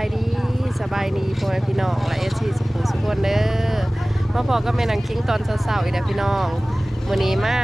ายดีพ่อแม่พี่น้องและเอชีสุขุสุขคนเด้อมาพอก็แม่นางคิงตอนเช้าๆอีกแล้วพี่น้องมื้อนี้มา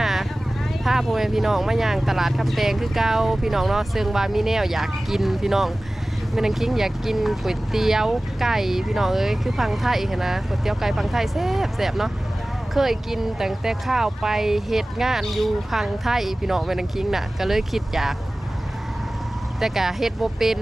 พาพ่อแม่พี่น้องมาย่างตลาดคำแตงคือเก่าพี่น้องเนาะซึ่งว่ามีแนวอยากกินพี่น้องแม่นางคิงอยากกินก๋วยเตี๋ยวไก่พี่น้องเอ้ยคือพังไทยหั้นนะก๋วยเตี๋ยวไก่พังไทยแซ่บแซ่บเนาะเคยกินแตั้งแต่ข้าวไปเฮ็ดงานอยู่พังไทยพี่น้องแม่นางคิงน่ะก็เลยคิดอยาก แต่ก็เฮ็ดบ่เป็น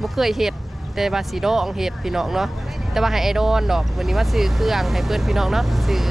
บ่เคยเฮ็ด แต่ว่าสิดองเฮ็ดพี่น้องเนาะแต่ว่าให้ไอดอนดอกวันนี้ว่าซื้อเครื่องให้เพิ่นพี่น้องเนาะซื้อ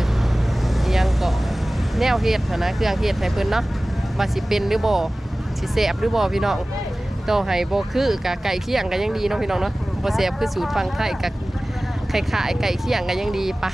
ยังก็แนวเฮ็ดนะเครื่องเฮ็ดให้เพิ่นเนาะว่าสิเป็นหรือบ่สิแซ่บหรือบ่พี่น้องต่อให้บ่คือกะไก่เคียงก็ยังดีเนาะพี่น้องเนาะบ่แซ่บคือสูตรฝั่งไทยกะคล้ายไก่เคียงก็ยังดีปะ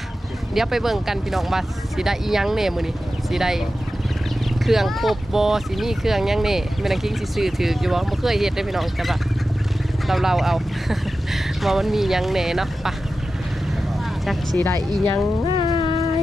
เดี๋ยวไปเบิ่งกันพี่น้องว่าสิได้อียังแน่มื้อนี้สิได้เครื่องครบบอสิมีเครื่องยังเน่แม่นางกิ้งสิซื้อถืออยู่บ่บ่เคยเฮ็ดได้พี่น้องแต่ว่ เราเราเอาว่ามันมียังแหน่เนาะปะจักสิได้อียังง่าย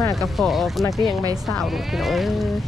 มากับพอนักเรียนใบสาวนี่พี่น้องเอ้ย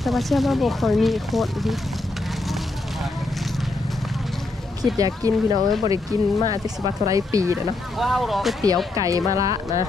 แต่ว่าเชื่อว่าบ่ค่อยมีคนคิดอยากกินพี่น้องเอ้ยบ่ได้กินมาจักสิบาเท่าไรปีแล้วเนาะก๋วยเตี๋ยวไก่มะระนะ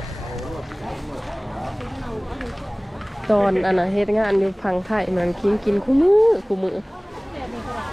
ตอนอันนะเฮ็ดงานอยู่พังไทยมันคิงกินคู่มือคู่มือ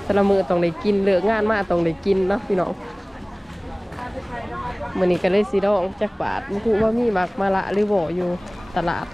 แต่ละมือต้องได้กินเลิกงานมาต้องได้กินเนาะพี่น้องมื้อนี้ก็เลยสิดองจักบาทบ่รู้ว่ามีมักมาละหรือบ่อยู่ตลาด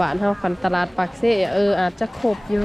บ้านเฮาคันตลาดปากเซ่เอออาจจะครบอยู่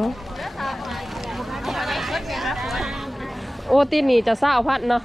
โอ้ติดหนีจะเศร้าพัดเนาะ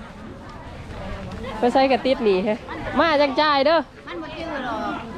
ไปใส่กับติดหนีแฮะมาจังจ่ายเด้อมันบ่จื้อหรอก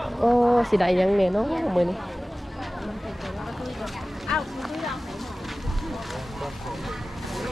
โโอ้สิได้ยังเนี่ยเนาะมื้อนี้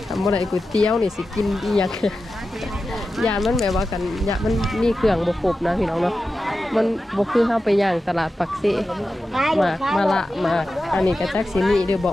ทำบ่ได้ก๋วยเตี๋ยวนี่สิกินอีหยังยานมันแบบว่ากันยานมันมีเครื่องบ่ครบนะพี่น้องเนาะมันบ่คือเฮาไปย่างตลาดปักเสมากมาละมากอันนี้ก็จักสิมีเด้อบ่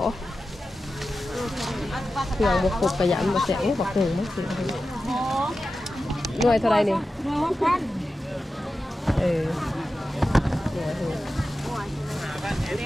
เครื่องบ่ครบก็ยานบ่แซ่บโอ้บักหนึ่งมันสิหน่วยเท่าไหร่นี่ดูพันเออหน่วย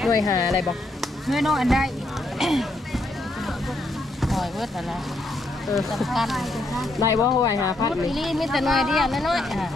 หน่วยหาอะไรบอกเมื่อน้องอันใดหอยเวิร์ดนะเออสำคัญได้บ่หน่วยหาพัดมุดอีนี่ลีมีแต่น้อยเดียวน้อยๆอะ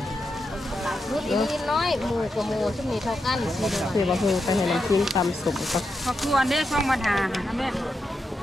มุดอีลีน้อยหมูกับหมูชุดนี้เท่ากันสิเด้อคือว่าคือไปให้น้ำกินตำสุกก็ขอบคุณเด้ช่องมาทาค่ะแม่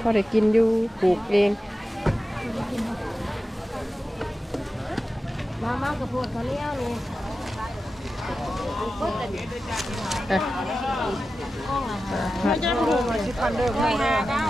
พอได้กินอยู่ปลูกเองมามากับพวกเขาเลี้ยวนี่ อะห้องอาหารพัดห้อยหาเก้า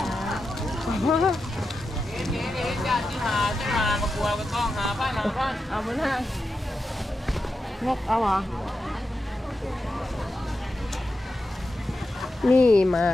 เอามาหน้างกเอาเหรอนี่มา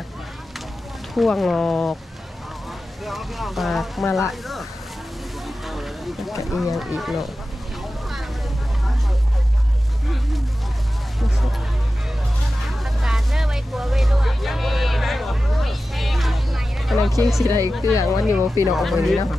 ทั่วงอกปากมาละแล้วก็อีกอย่างอีกเนาะประกาศ กำลังคิงสิได้เครื่องวันนี้บ่พี่น้องเบิ่งนี้เนาะ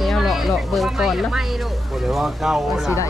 แล้วเลาะเลาะเบิ่งก่อนเนาะไม่ลูกบอกเลยว่าเก้าว่าสิได้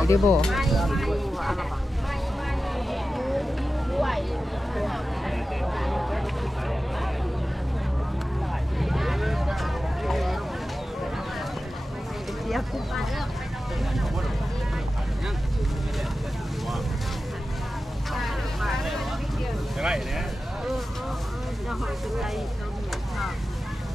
หรือบ่ไรนี่ย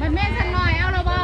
มันแม่สันหน่อยเอาเราบ่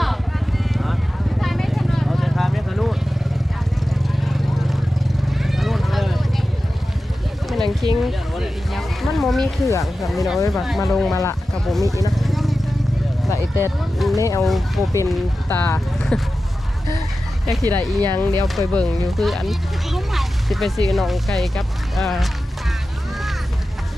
ทายแม่สันหน่อยเอาจะทานไหมขนุนขนุนเอาเลยแม่นังคิง มันโมมีเครื่องแบบนี้เนาะเอ้ยแบบมาลงมาละกับโมมีนะแต่อีแต่ไม่เอาโบเป็นตา ก็คือได้อียังเดี๋ยวไปเบิ่งอยู่คืออันสิไปซื้อหนองไก่กับอ่า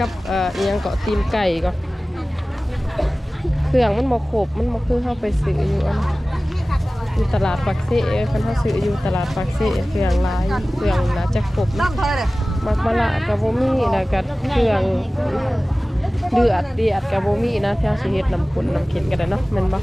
กับอ่ออียังเกาะตีนไก่ก็เครื่องมันบ่ครบมันบ่คือเข้าไปซื้ออยู่อันอยู่ตลาดปักเซ่คันเขาซื้ออยู่ตลาดปักเซ่เครื่องลายเครื่องน่าจะครบมักมะละกับโบมี่แล้วก็เครื่องเดือดเดียดกับโบมี่นะที่เราสิเฮ็ดน้ำขุนน้ำเค็มกันได้เนาะม่นบ่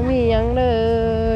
บ่มียังเล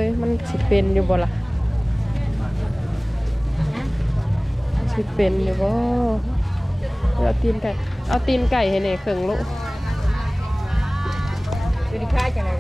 ย มันสิเป็นอยู่บ่ล่ะสิเป็นอยู่บ่เอาตีนไก่ เอาตีนไก่ให้แหน่เครื่องโลอยู่ที่ค่ายจังไง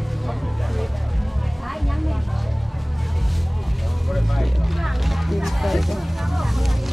ตีนไก่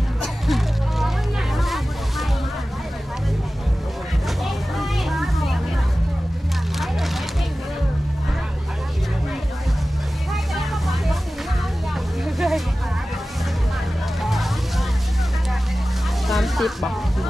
สามสิบบาทตีน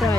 ไก่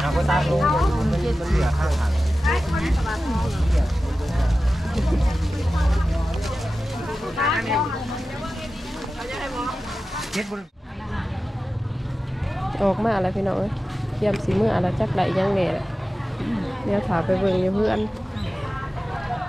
เอาไปตามลงมันมันเหลือข้างทางเฮ็ดบนออกมาอะไรพี่น้องเอ้ยเตรียมสีมืออะไรจักไหลยังแหน่แหละเดี๋ยวถามไปเบิ่งอยู่เพื่อน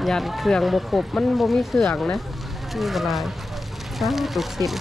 ยันเครื่องบกครบมันบ่มีเครื่องนะมีเวลายฟ้าตุกสิน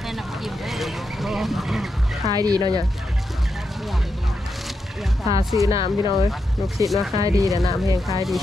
แม่น้ำจิ้มด้วยขายดีเนาะเนี่ยพาซื้อน้ำพี่น้องเอ้ยลูกศิษย์ว่าขายดีแต่น้ำแพงขายดี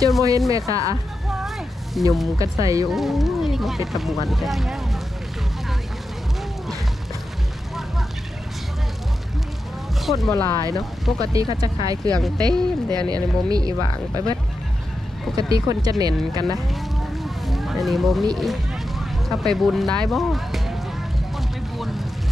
จนโมเห็นแม่ค่ะยุ่มกันใส่อยู่โอ้ยมันเป็นขบวนเล คตรบหลายเนาะปกติเขาจะขายเครื่องเต็มแต่อันนี้อันนี้โบมีอีหวางไปเบิดปกติคนจะเน้นกันนะอันนี้โบมีเข้าไปบุญได้บ่คนไปบุญ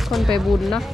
คนไปบุญเนาะ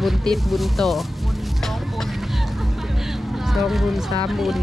บุญติดบุญโตบุญสองบุญสองบุญสามบุญ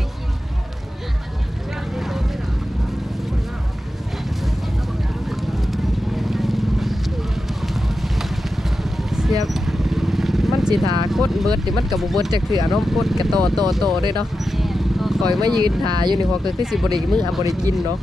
เสียบมันสิทาโคตรเบิดดิมันกับเบิดจะเขือเนาะโคตรกระโตโตโตเลยเนาะคอยมายืนทาอยู่นี่พอคือคือสิบริมืออะบริกินเนาะ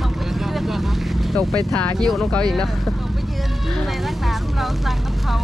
ต้องไปยืนตกไปทาคิ้วน้องเขาอีกเนาะต้องไปยืนในรักษาเราสั่งกับเขา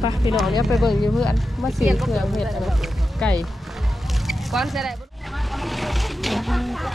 ไปพี่น้องเนี่ยไปเบิ่งอยู่เพื่อนมาสีเครื่องเห็ดอันนั้นไก่ก่อนเสร็จแล้ว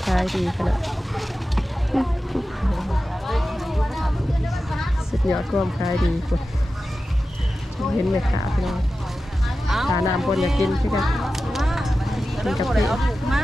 ขายดีขนาดสุด ยอดควมขายดีกว่าเห็นไหมขาพี่น้องขาน้ำคนอยากกินพี่กันกินกับพี่มา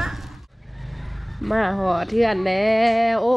มาหอเทือนแล้วโอ้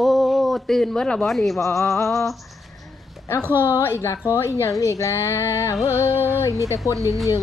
ตื่นเมื่อละบอนี่บอเอาคออีกละคออีกอย่างอีกแล้วเฮ้ยมีแต่คนยิงยิง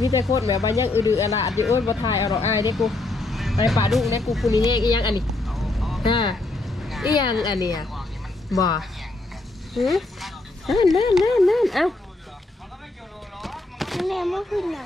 มีแต่คนแบบว่ายังอือดืออะละอยู่โอ้ยบ่ทายเอาหรอกอายเด้กูไอ้ป่าดุกเด้กูกูนี่เฮกอีหยังอันนี้ฮะอีหยังอันเนี้ยบ่ หืมนั่นนั่นนั่นนั่นเอ้าแม่เมื่อคืนน่ะ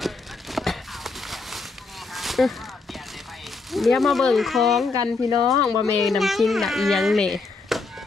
เดี๋ยวมาเบิ่งคล้องกันพี่น้องบ่เมน้ำชิงดักอีหยังเน่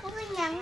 ก็เป็นหยัง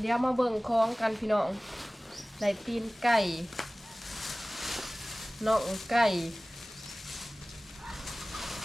เดี๋ยวมาเบิ่งคล้องกันพี่น้องได้ตีนไก่น่องไก่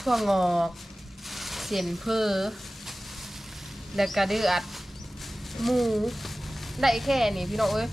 ถั่วงอกเสียนเพอแล้วก็เดือดหมู ได้แค่นี้พี่น้องเอ้ย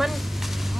มัน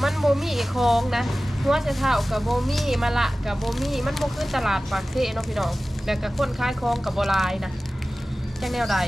มันโบมี่คล้องนะหัวจะเท่ากับโบมี่มะละกับโบมี่มันโบคือตลาดปากเซ่เนาะพี่น้องแล้วก็คนคล้ายคลองกับโบรายนะจังแนวใด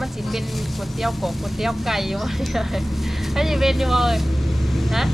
มันสิเป็นก๋วยเตี๋ยวกบก๋วยเตี๋ยวไก่อยู่อันนี้เป็นอยู่เลยฮะ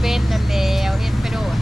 เป็นนั่นแล้วเฮ็ดไปโดด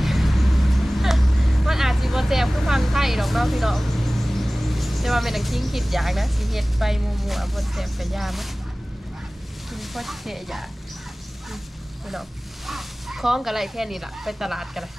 มันอาจสิบ่แซ่บคือพังไทยดอกเนาะพี่น้องแต่ว่าแม่นังคิงคิดอยากนะสิเฮ็ดไปมัวๆบ่แซ่บก็ย่ามั้ พอแค่อยากอืมพี่น้องคล้องกันไรแค่นี้ล่ะ ไปตลาดกันเลย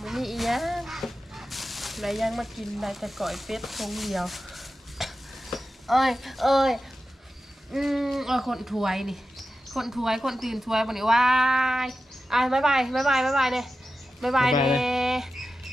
มันมีอีหยังอะไรยังมากินได้แต่ก่อยเป็ดทงเดียว เอ้ย เอ้ย อืมเออคนถวยนี่ คนถวย คนตื่นถวยวันนี้ว้ายอะบายบายบายบายบายบายเนี่ยบายบายเนี่ย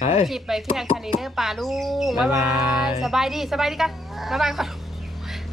เฮ้ยคลิปไปเพียงคันนี้เด้อป่าลูกบาบ๊ายยบาบายยสบายดี สบายดีกันบายบายก่อน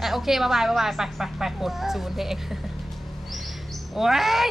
อะโอเคบายบายบายบายไปไปไปกดศูนย์เอง โอ้ย